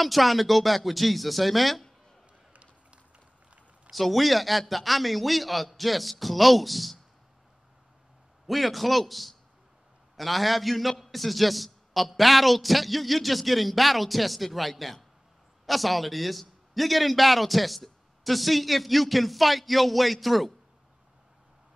I'm trying to go back with Jesus. Amen. So we are at the, I mean, we are just close. We are close. And I have you know, this is just a battle. Te- you, you're just getting battle tested right now. That's all it is. You're getting battle tested to see if you can fight your way through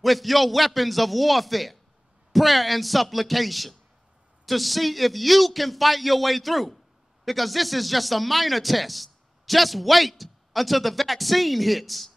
with your weapons of warfare, prayer and supplication, to see if you can fight your way through. Because this is just a minor test. Just wait until the vaccine hits.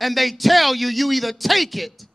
And they tell you you either take it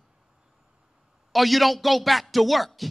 or you don't go back to work.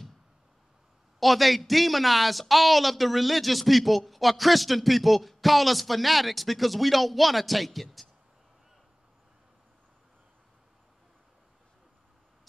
Or they demonize all of the religious people or Christian people, call us fanatics because we don't want to take it.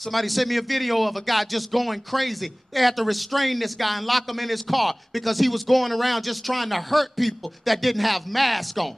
Somebody sent me a video of a guy just going crazy. They had to restrain this guy and lock him in his car because he was going around just trying to hurt people that didn't have masks on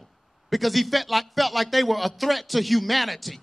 because he felt like, felt like they were a threat to humanity.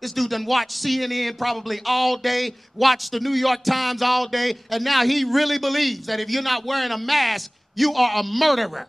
This dude done watch CNN probably all day, watched the New York Times all day, and now he really believes that if you're not wearing a mask, you are a murderer.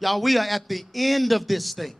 Y'all, we are at the end of this thing.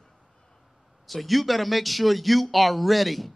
So you better make sure you are ready.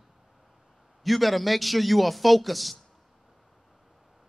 You better make sure you are focused.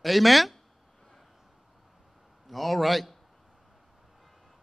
Amen? All right.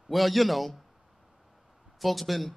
Well, you know, folks been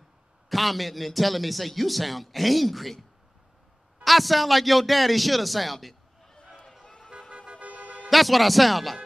commenting and telling me, say, you sound angry. I sound like your daddy should have sounded. That's what I sound like.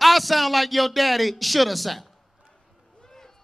I sound like your daddy should have sounded.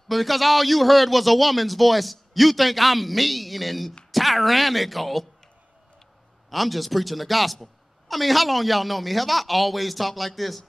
But because all you heard was a woman's voice, you think I'm mean and tyrannical. I'm just preaching the gospel. I mean, how long y'all know me? Have I always talked like this?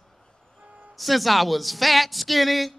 Since I was fat, skinny,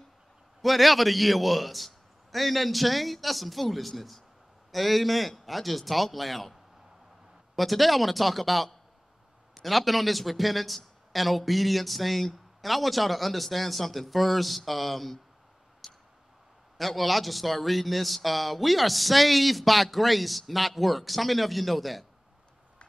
whatever the year was. Ain't nothing changed. That's some foolishness. Amen. I just talk loud. But today I want to talk about, and I've been on this repentance and obedience thing, and I want y'all to understand something first. Um, well, I'll just start reading this. Uh, we are saved by grace, not works. How many of you know that?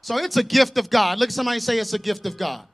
So it's a gift of God. Look somebody say it's a gift of God.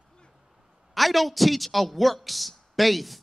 I don't teach a works based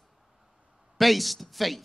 based faith.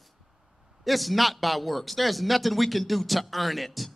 It's not by works. There's nothing we can do to earn it.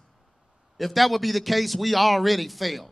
If that would be the case, we already failed.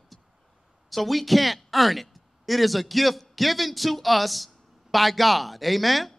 So we can't earn it. It is a gift given to us by God. Amen.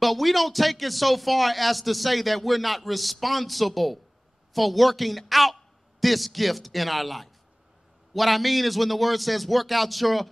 But we don't take it so far as to say that we're not responsible for working out this gift in our life. What I mean is when the word says, work out your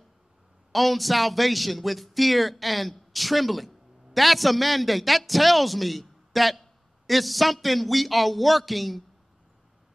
own salvation with fear and trembling. That's a mandate. That tells me that it's something we are working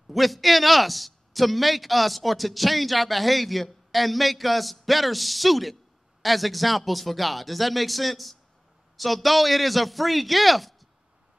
within us to make us or to change our behavior and make us better suited as examples for God. Does that make sense? So, though it is a free gift,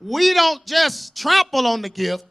we don't just trample on the gift.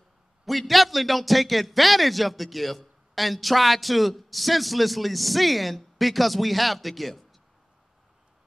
We definitely don't take advantage of the gift and try to senselessly sin because we have the gift.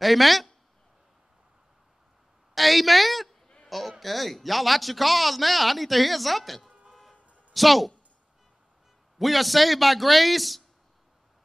Amen? Amen? Okay. Y'all out your cars now. I need to hear something. So, we are saved by grace,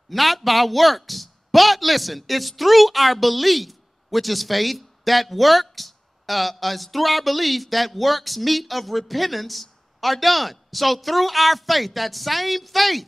not by works. But listen, it's through our belief, which is faith, that works, uh, uh, through our belief, that works meet of repentance are done. So through our faith, that same faith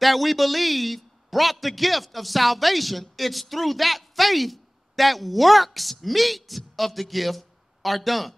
that we believe brought the gift of salvation, it's through that faith that works meet of the gift are done.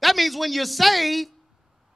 That means when you're saved,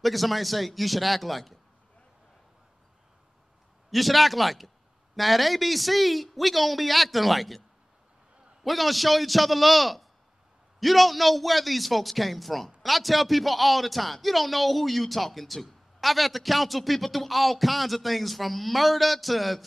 look at somebody say, you should act like it. You should act like it. Now at ABC, we gonna be acting like it. We're gonna show each other love. You don't know where these folks came from. And I tell people all the time, you don't know who you talking to. I've had to counsel people through all kinds of things from murder to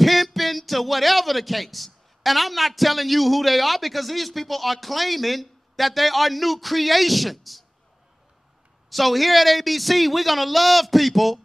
pimping to whatever the case. And I'm not telling you who they are because these people are claiming that they are new creations. So here at ABC, we're going to love people.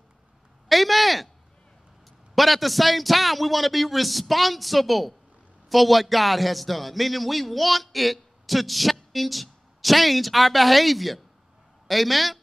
Amen. But at the same time, we want to be responsible for what God has done, meaning we want it to change change, our behavior. Amen.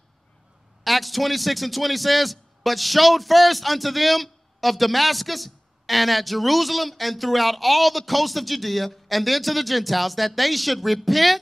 Acts 26 and 20 says, But showed first unto them of Damascus and at Jerusalem and throughout all the coast of Judea and then to the Gentiles that they should repent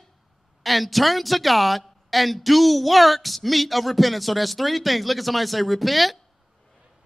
and turn to God and do works meet of repentance. So there's three things. Look at somebody say, repent,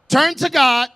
turn to God,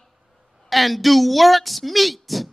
and do works meet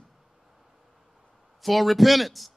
for repentance.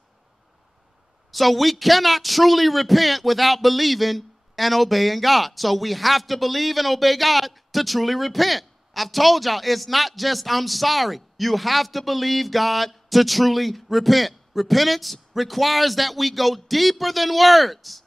So we cannot truly repent without believing and obeying God. So we have to believe and obey God to truly repent. I've told y'all, it's not just I'm sorry. You have to believe God to truly repent. Repentance requires that we go deeper than words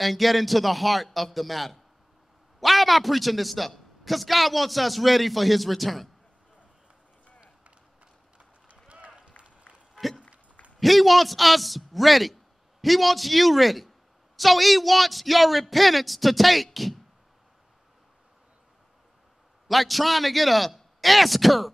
and get into the heart of the matter. Why am I preaching this stuff? Because God wants us ready for his return. He wants us ready. He wants you ready. So he wants your repentance to take. Like trying to get a S curl.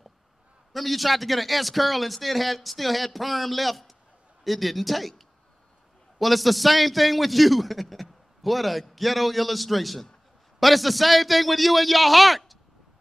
Remember you tried to get an S curl and instead had still had perm left? It didn't take. Well, it's the same thing with you. what a ghetto illustration. But it's the same thing with you and your heart.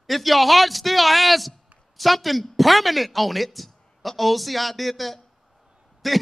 If your heart still has something permanent on it, uh oh, see how I did that?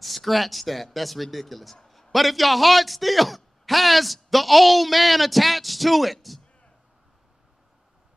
Scratch that. That's ridiculous. But if your heart still has the old man attached to it,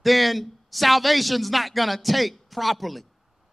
then salvation's not going to take properly.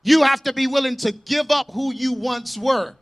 You have to be willing to give up who you once were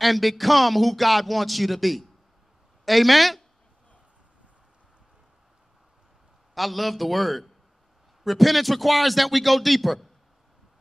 and become who God wants you to be. Amen? I love the word. Repentance requires that we go deeper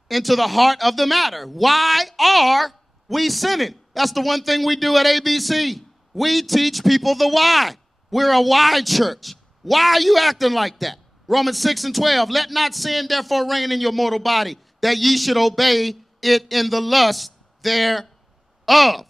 into the heart of the matter. Why are we sinning? That's the one thing we do at ABC. We teach people the why. We're a why church. Why are you acting like that? Romans 6 and 12. Let not sin therefore reign in your mortal body, that ye should obey it in the lust thereof.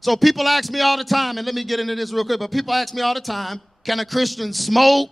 So people ask me all the time, and let me get into this real quick, but people ask me all the time, can a Christian smoke?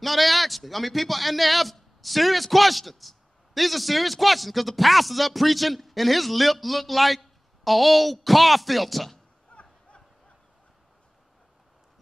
No, they ask me. I mean, people, and they have serious questions. These are serious questions because the pastor's up preaching and his lip looked like an old car filter.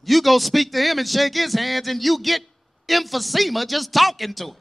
You go speak to him and shake his hands and you get emphysema just talking to him.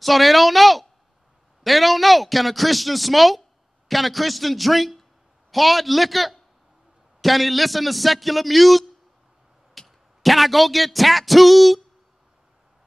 So they don't know. They don't know. Can a Christian smoke? Can a Christian drink hard liquor? Can he listen to secular music? Can I go get tattooed?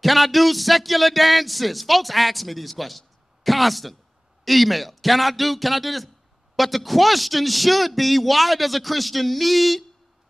Can I do secular dances? Folks ask me these questions constant. Email. Can I do can I do this? But the question should be why does a Christian need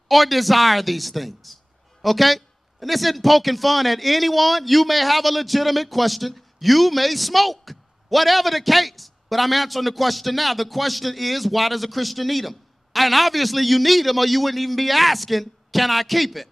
or desire these things? Okay? And this isn't poking fun at anyone. You may have a legitimate question. You may smoke. Whatever the case. But I'm answering the question now. The question is why does a Christian need them? And obviously you need them or you wouldn't even be asking, can I keep it?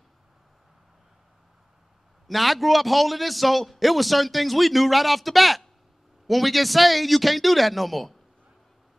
Now, I grew up holding it, so it was certain things we knew right off the bat. When we get saved, you can't do that no more.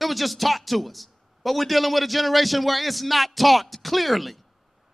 It was just taught to us. But we're dealing with a generation where it's not taught clearly.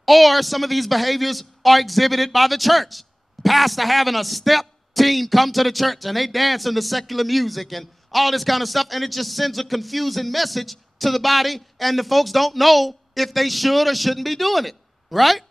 Or some of these behaviors are exhibited by the church. Pastor having a step team come to the church and they dance in the secular music and all this kind of stuff, and it just sends a confusing message to the body, and the folks don't know if they should or shouldn't be doing it, right?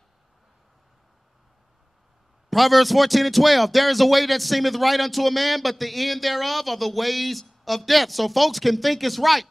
Proverbs 14 and 12. There is a way that seemeth right unto a man, but the end thereof are the ways of death. So folks can think it's right.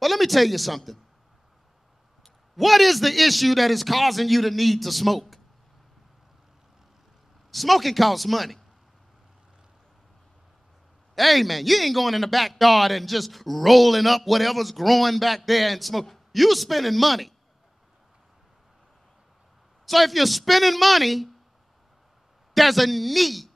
But let me tell you something. What is the issue that is causing you to need to smoke? Smoking costs money. Hey man, you ain't going in the backyard and just rolling up whatever's growing back there and smoke. You spending money. So if you're spending money, there's a need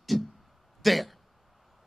there.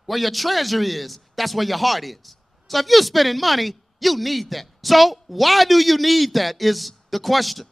Where your treasure is, that's where your heart is. So if you're spending money, you need that. So why do you need that is the question.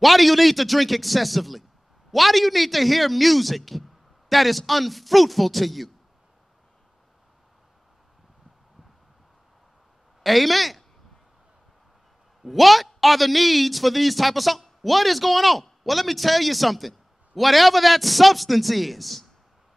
Why do you need to drink excessively? Why do you need to hear music that is unfruitful to you? Amen. What are the needs for these type of songs? What is going on? Well, let me tell you something whatever that substance is,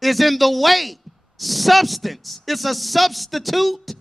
is in the way. Substance. It's a substitute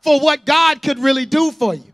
for what God could really do for you.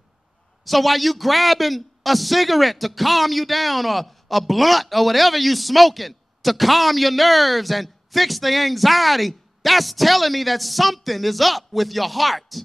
So while you grabbing a cigarette to calm you down or a blunt or whatever you smoking to calm your nerves and fix the anxiety, that's telling me that something is up with your heart.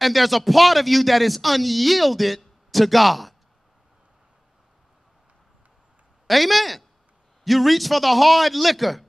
And there's a part of you that is unyielded to God. Amen. You reach for the hard liquor.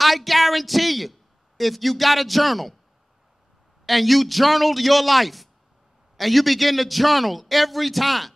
I guarantee you, if you got a journal and you journaled your life and you begin to journal every time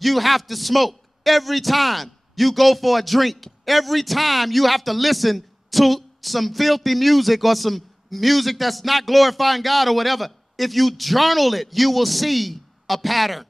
you have to smoke, every time you go for a drink, every time you have to listen to some filthy music or some music that's not glorifying God or whatever, if you journal it, you will see a pattern.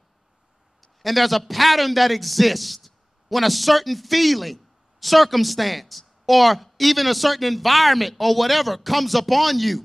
And there's a pattern that exists when a certain feeling, circumstance, or even a certain environment or whatever comes upon you,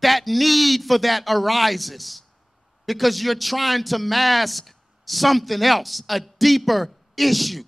that need for that arises because you're trying to mask something else, a deeper issue.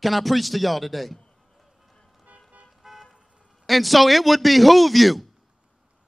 Can I preach to y'all today? And so it would behoove you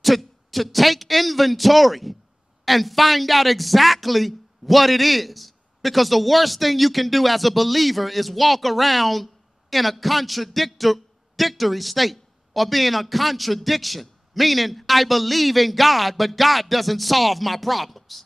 to, to take inventory and find out exactly what it is. Because the worst thing you can do as a believer is walk around in a contradictory state or be in a contradiction, meaning I believe in God, but God doesn't solve my problems.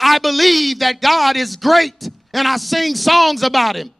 I believe that God is great and I sing songs about him.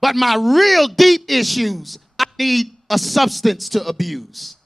But my real deep issues, I need a substance to abuse.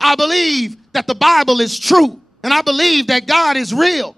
I believe that the Bible is true and I believe that God is real.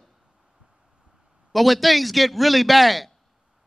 But when things get really bad,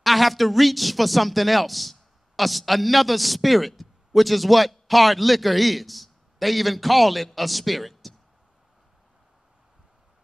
I have to reach for something else, a, another spirit, which is what hard liquor is. They even call it a spirit.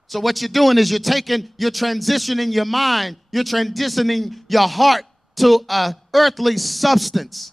So, what you're doing is you're taking, you're transitioning your mind, you're transitioning your heart to a earthly substance,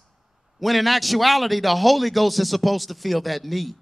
when in actuality, the Holy Ghost is supposed to feel that need.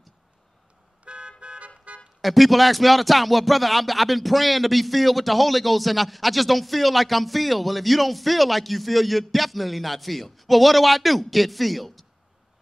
And people ask me all the time, well, brother, I've, I've been praying to be filled with the Holy Ghost and I, I just don't feel like I'm filled. Well, if you don't feel like you feel, you're definitely not filled. Well, what do I do? Get filled.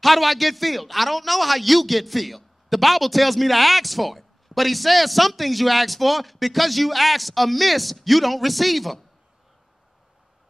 How do I get filled? I don't know how you get filled. The Bible tells me to ask for it. But he says some things you ask for, because you ask amiss, you don't receive them.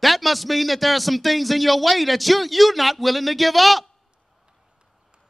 That must mean that there are some things in your way that you're, you're not willing to give up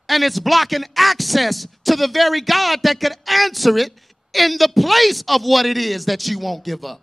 and it's blocking access to the very God that could answer it in the place of what it is that you won't give up.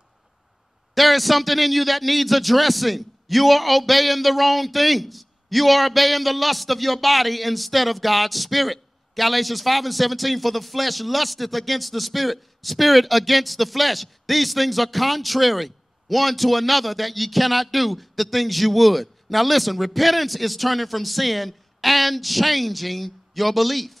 There is something in you that needs addressing. You are obeying the wrong things. You are obeying the lust of your body instead of God's spirit. Galatians 5 and 17, for the flesh lusteth against the spirit, spirit against the flesh. These things are contrary one to another, that ye cannot do the things you would. Now, listen, repentance is turning from sin and changing your belief.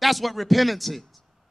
That's what repentance is.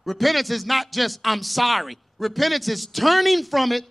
Repentance is not just, I'm sorry. Repentance is turning from it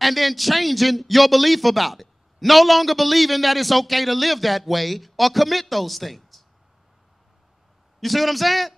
and then changing your belief about it. No longer believing that it's okay to live that way or commit those things. You see what I'm saying?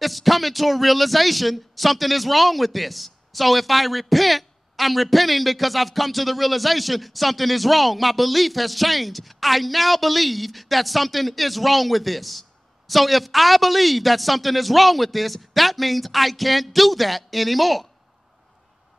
It's coming to a realization something is wrong with this. So if I repent, I'm repenting because I've come to the realization something is wrong. My belief has changed. I now believe that something is wrong with this. So if I believe that something is wrong with this, that means I can't do that anymore.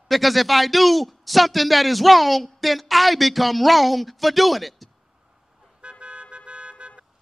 Because if I do something that is wrong, then I become wrong for doing it.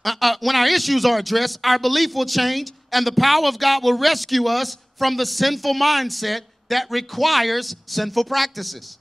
Uh, uh, when our issues are addressed, our belief will change and the power of God will rescue us from the sinful mindset that requires sinful practices.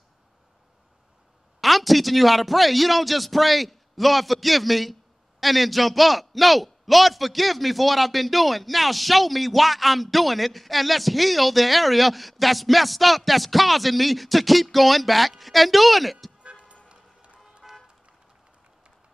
I'm teaching you how to pray. You don't just pray, Lord, forgive me, and then jump up. No, Lord, forgive me for what I've been doing. Now show me why I'm doing it, and let's heal the area that's messed up, that's causing me to keep going back and doing it.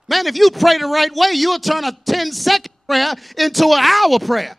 Man, if you pray the right way, you'll turn a 10 second prayer into an hour prayer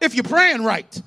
if you're praying right.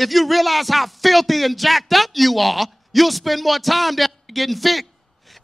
If you realize how filthy and jacked up you are, you'll spend more time getting fixed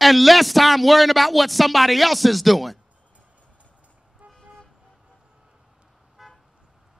and less time worrying about what somebody else is doing.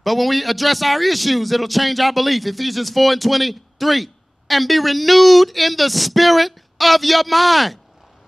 But when we address our issues, it'll change our belief. Ephesians 4 and 23. And be renewed in the spirit of your mind,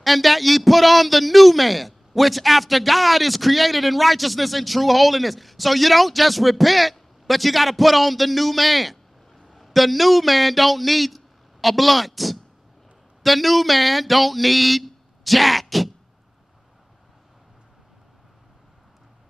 and that ye put on the new man, which after God is created in righteousness and true holiness. So you don't just repent But you got to put on the new man. The new man don't need a blunt. The new man don't need jack.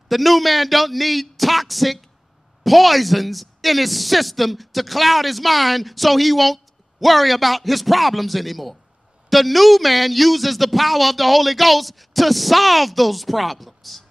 The new man don't need toxic poisons in his system to cloud his mind so he won't worry about his problems anymore. The new man uses the power of the Holy Ghost to solve those problems.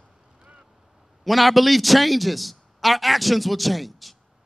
When our belief changes, our actions will change.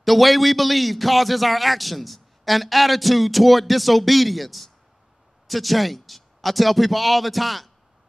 The way we believe causes our actions and attitude toward disobedience to change. I tell people all the time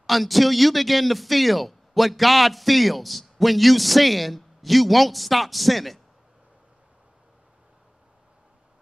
until you begin to feel what God feels when you sin, you won't stop sinning.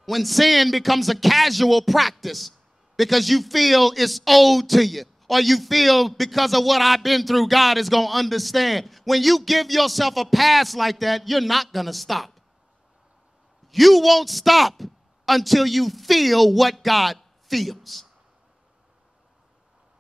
When sin becomes a casual practice because you feel it's owed to you, or you feel because of what I've been through, God is going to understand. When you give yourself a pass like that, you're not going to stop. You won't stop until you feel what God feels.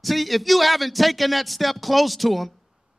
See, if you haven't taken that step close to Him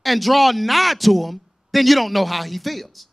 and draw nigh to Him, then you don't know how He feels.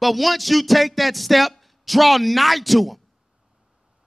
But once you take that step, draw nigh to Him,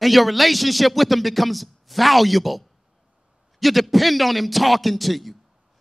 and your relationship with Him becomes valuable. You depend on Him talking to you,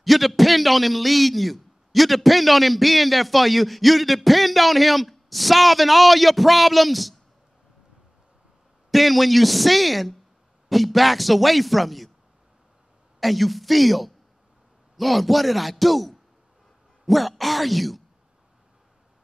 you depend on Him leading you, you depend on Him being there for you, you depend on Him solving all your problems. Then when you sin, He backs away from you, and you feel, Lord, what did I do? Where are you?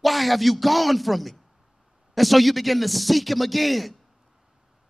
Why have you gone from me? And so you begin to seek him again.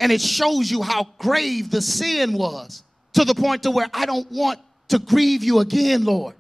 And it shows you how grave the sin was to the point to where I don't want to grieve you again, Lord.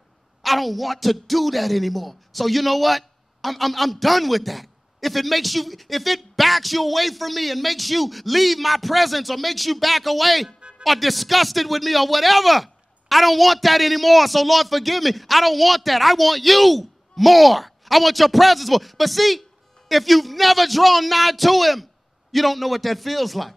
I don't want to do that anymore. So you know what? I'm, I'm, I'm done with that. If it makes you, if it backs you away from me and makes you leave my presence or makes you back away or disgusted with me or whatever, I don't want that anymore. So Lord, forgive me. I don't want that. I want you more. I want your presence more. But see, if you've never drawn nigh to him, you don't know what that feels like.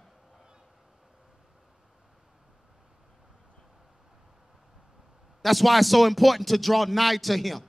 That's why it's so important to draw nigh to him.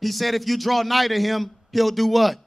He said, if you draw nigh to him, he'll do what?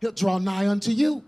He'll draw nigh unto you.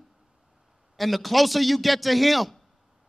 And the closer you get to him,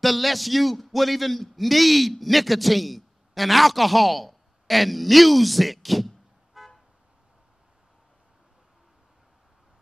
the less you will even need nicotine and alcohol and music.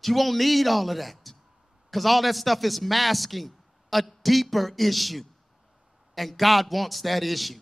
You won't need all of that because all that stuff is masking a deeper issue. And God wants that issue.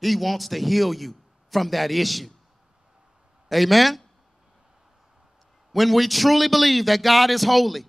He wants to heal you from that issue. Amen? When we truly believe that God is holy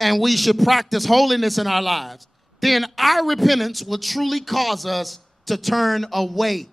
and we should practice holiness in our lives, then our repentance will truly cause us to turn away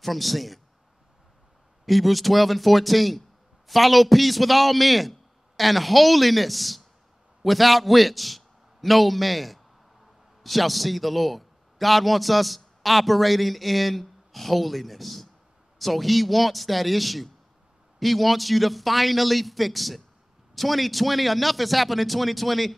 from sin. Hebrews 12 and 14. Follow peace with all men and holiness, without which no man shall see the Lord. God wants us operating in holiness. So he wants that issue. He wants you to finally fix it. 2020, enough has happened in 2020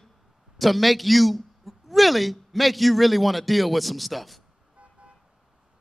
to make you really, make you really want to deal with some stuff.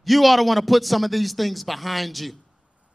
You ought to want to put some of these things behind you.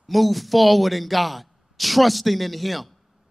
Move forward in God trusting in Him,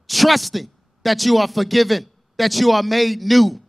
trusting that you are forgiven, that you are made new.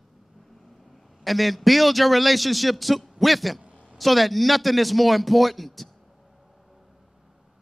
And then build your relationship to, with Him so that nothing is more important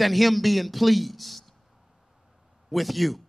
than Him being pleased with you.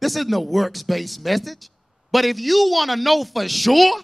This isn't a works based message. But if you want to know for sure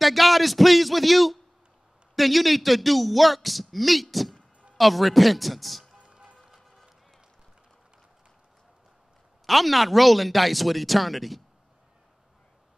that God is pleased with you, then you need to do works meet of repentance. I'm not rolling dice with eternity.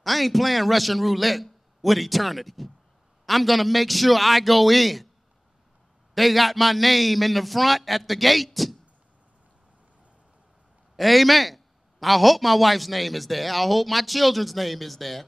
I ain't playing Russian roulette with eternity. I'm going to make sure I go in. They got my name in the front at the gate. Amen. I hope my wife's name is there. I hope my children's name is there.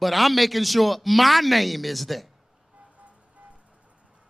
But I'm making sure my name is there.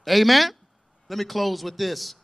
Amen. Let me close with this.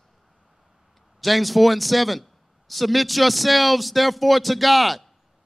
James 4 and 7. Submit yourselves, therefore, to God.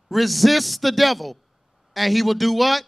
Resist the devil, and he will do what?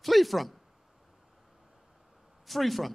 Flee from. Free from.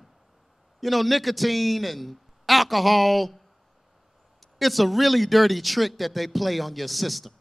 You know, nicotine and alcohol it's a really dirty trick that they play on your system.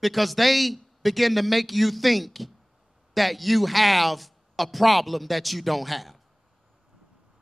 Because they begin to make you think that you have a problem that you don't have.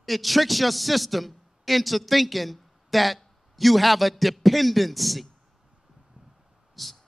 It tricks your system into thinking that you have a dependency.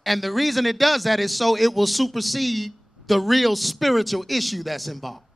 And the reason it does that is so it will supersede the real spiritual issue that's involved.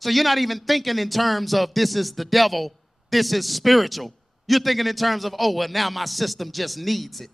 So you're not even thinking in terms of this is the devil, this is spiritual. You're thinking in terms of, oh, well, now my system just needs it.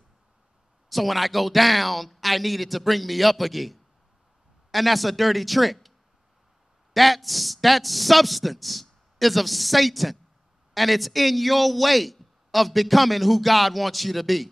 So when I go down, I need it to bring me up again. And that's a dirty trick. That's, that substance is of Satan, and it's in your way of becoming who God wants you to be.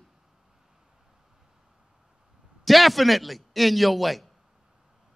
Definitely in your way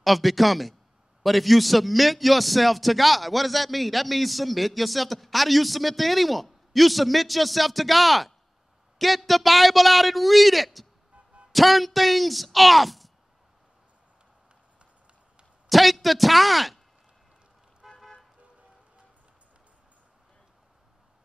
of becoming. But if you submit yourself to God, what does that mean? That means submit yourself to How do you submit to anyone? You submit yourself to God. Get the Bible out and read it. Turn things off. Take the time.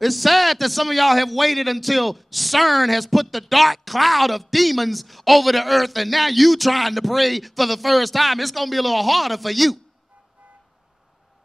It's sad that some of y'all have waited until CERN has put the dark cloud of demons over the earth, and now you trying to pray for the first time. It's going to be a little harder for you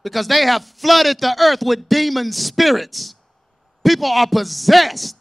because they have flooded the earth with demon spirits. People are possessed.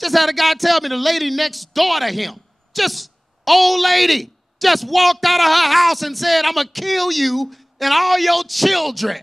Just had a guy tell me the lady next door to him, just old lady, just walked out of her house and said, I'm to kill you and all your children.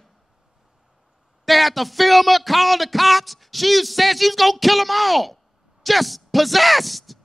They had to film her, call the cops. She said she was to kill them all. Just possessed.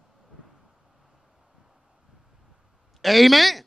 Amen.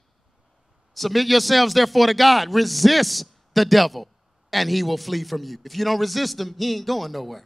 Submit yourselves, therefore, to God. Resist the devil, and he will flee from you. If you don't resist him, he ain't going nowhere.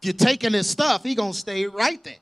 If you're taking his stuff, he going to stay right there.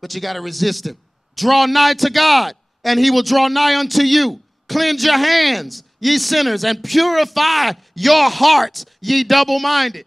But you got to resist him. Draw nigh to God, and he will draw nigh unto you. Cleanse your hands, ye sinners, and purify your hearts, ye double minded.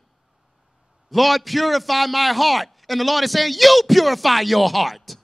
Lord, purify my heart. And the Lord is saying, You purify your heart.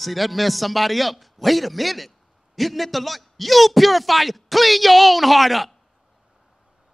See, that messed somebody up. Wait a minute. Isn't it the Lord? You purify, clean your own heart up.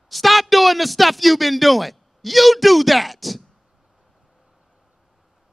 Stop doing the stuff you've been doing. You do that.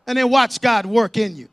And then watch God work in you.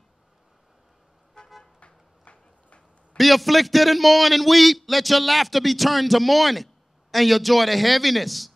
Be afflicted and mourn and weep. Let your laughter be turned to mourning and your joy to heaviness.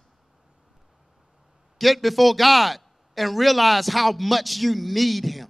Get before God and realize how much you need Him.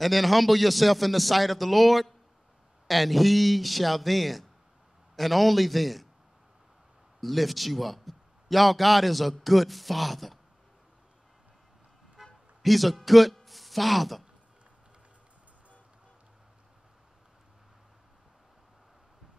And then humble yourself in the sight of the Lord, and He shall then, and only then, lift you up. Y'all, God is a good Father. He's a good Father.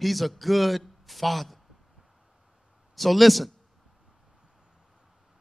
He's a good father. So listen.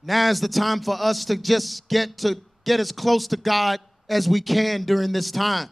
Now is the time for us to just get to get as close to God as we can during this time.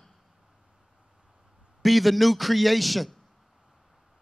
Be the new creation.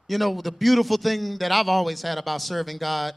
You know, the beautiful thing that I've always had about serving God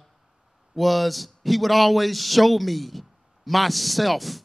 was he would always show me myself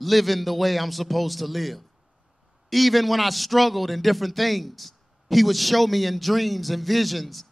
living the way I'm supposed to live. Even when I struggled in different things, he would show me in dreams and visions.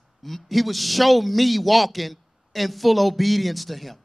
He would show me walking in full obedience to him.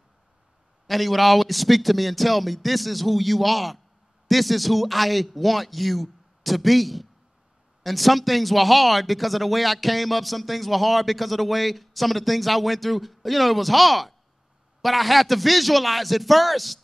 And he would always speak to me and tell me, This is who you are. This is who I want you to be. And some things were hard because of the way I came up. Some things were hard because of the way some of the things I went through. You know, it was hard. But I had to visualize it first.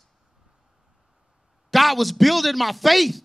God was building my faith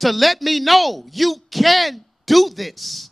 to let me know you can do this.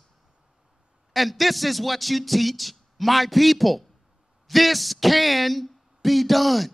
And this is what you teach my people. This can be done.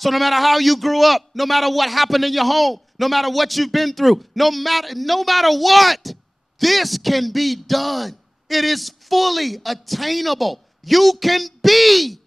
So, no matter how you grew up, no matter what happened in your home, no matter what you've been through, no matter, no matter what, this can be done. It is fully attainable. You can be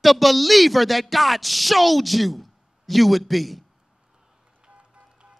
the believer that God showed you you would be.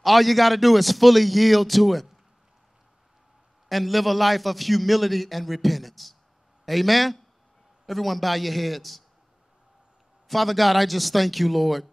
All you got to do is fully yield to Him and live a life of humility and repentance. Amen? Everyone, bow your heads. Father God, I just thank you, Lord.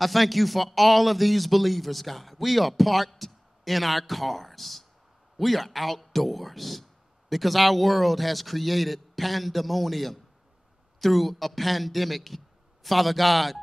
I thank you for all of these believers, God. We are parked in our cars, we are outdoors. because our world has created pandemonium through a pandemic, Father God,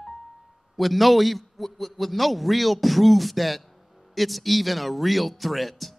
with no, with no real proof that it's even a real threat.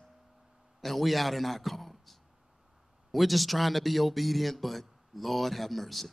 And we out in our cars. We're just trying to be obedient, but Lord have mercy.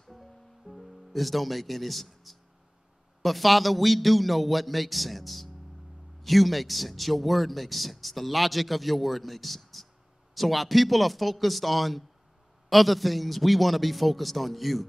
This don't make any sense. But Father, we do know what makes sense. You make sense. Your word makes sense. The logic of your word makes sense. So while people are focused on other things, we want to be focused on you.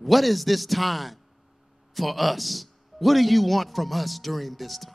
What is this time for us? What do you want from us during this time?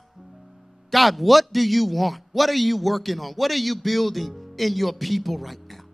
God, what do you want? What are you working on? What are you building in your people right now?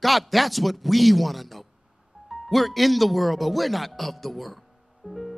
God, that's what we want to know. We're in the world, but we're not of the world.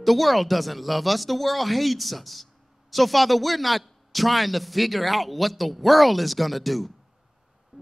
The world doesn't love us, the world hates us. So, Father, we're not trying to figure out what the world is going to do.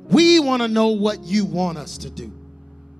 We want to know what you want us to do.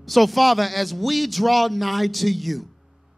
So, Father, as we draw nigh to you,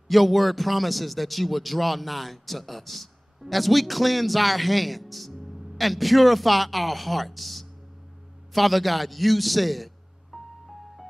your word promises that you will draw nigh to us. As we cleanse our hands and purify our hearts, Father God, you said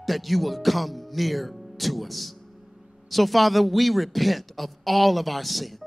that you will come near to us. So, Father, we repent of all of our sins.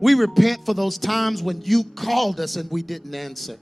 We repent for those times when you called us and we didn't answer.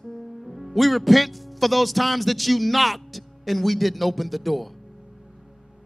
We repent for those times that you knocked and we didn't open the door.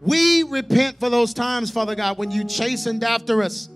We repent for those times, Father God, when you chastened after us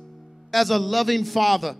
as a loving father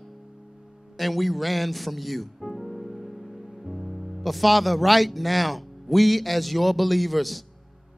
and we ran from you. But Father, right now, we as your believers,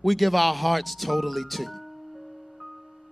we give our hearts totally to you.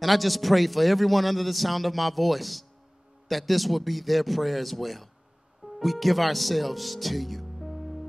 And I just pray for everyone under the sound of my voice that this will be their prayer as well. We give ourselves to you.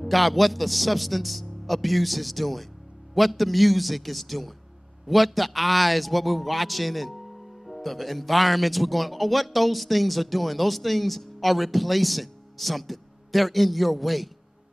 God, what the substance abuse is doing, what the music is doing, what the eyes, what we're watching, and the environments we're going, or what those things are doing. Those things are replacing something. They're in your way,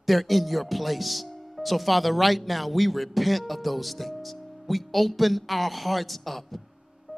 they're in your place. So, Father, right now, we repent of those things. We open our hearts up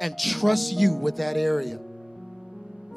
and trust you with that area.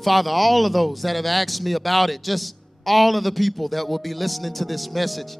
Father, all of those that have asked me about it, just all of the people that will be listening to this message,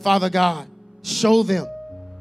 Father God, show them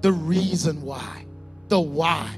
the reason why, the why.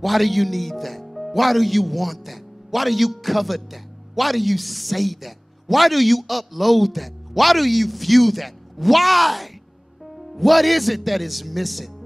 Why do you need that? Why do you want that? Why do you covet that? Why do you say that? Why do you upload that? Why do you view that? Why? What is it that is missing?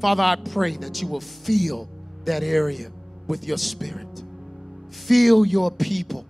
Father, I pray that you will fill that area with your spirit. Fill your people.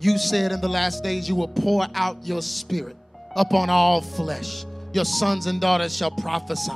You said in the last days you will pour out your spirit upon all flesh. Your sons and daughters shall prophesy.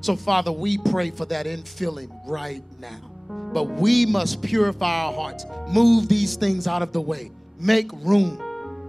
So, Father, we pray for that infilling right now. But we must purify our hearts, move these things out of the way, make room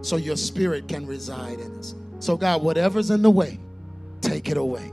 so your spirit can reside in us. So, God, whatever's in the way, take it away.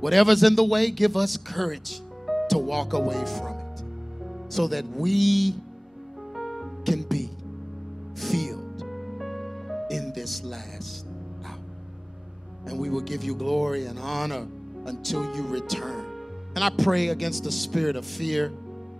Whatever's in the way, give us courage to walk away from so that we can be filled in this last hour. And we will give you glory and honor until you return. And I pray against the spirit of fear.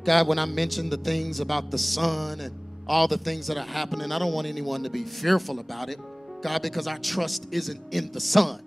God, when I mention the things about the sun and all the things that are happening, I don't want anyone to be fearful about it. God, because our trust isn't in the sun,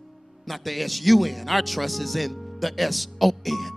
not the S U N. Our trust is in the S O N.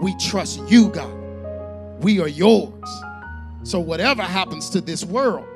We trust you, God. We are yours. So whatever happens to this world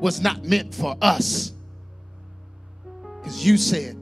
was not meant for us. Because you said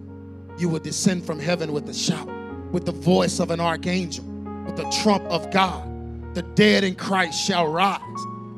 you would descend from heaven with a shout, with the voice of an archangel, with the trump of God. The dead in Christ shall rise,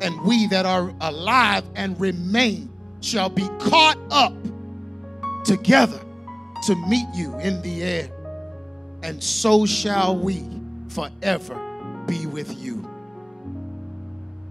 and we that are alive and remain shall be caught up together to meet you in the air. And so shall we forever be with you.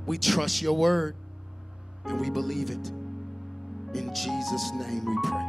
We trust your word and we believe it. In Jesus' name we pray.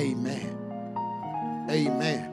Amen. Amen.